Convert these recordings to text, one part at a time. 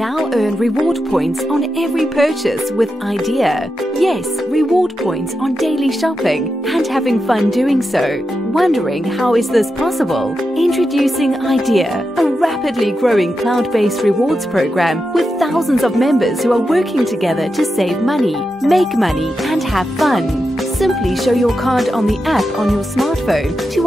Now earn reward points on every purchase with IDEA. Yes, reward points on daily shopping and having fun doing so. Wondering how is this possible? Introducing IDEA, a rapidly growing cloud-based rewards program with thousands of members who are working together to save money, make money and have fun. Simply show your card on the app on your smartphone to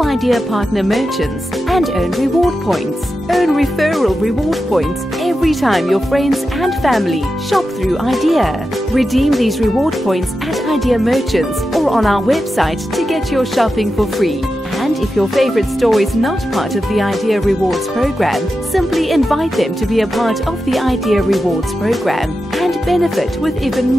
IDEA partner merchants and earn reward points. Earn referral reward points every time your friends and family shop through IDEA. Redeem these reward points at IDEA merchants or on our website to get your shopping for free. And if your favorite store is not part of the IDEA Rewards program, simply invite them to be a part of the IDEA Rewards program and benefit with even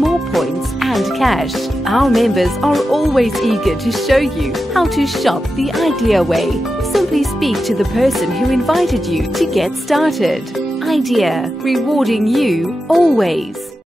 more points and cash. Our members are always eager to show you how to shop the IDEA way. Simply speak to the person who invited you to get started. IDEA, rewarding you always.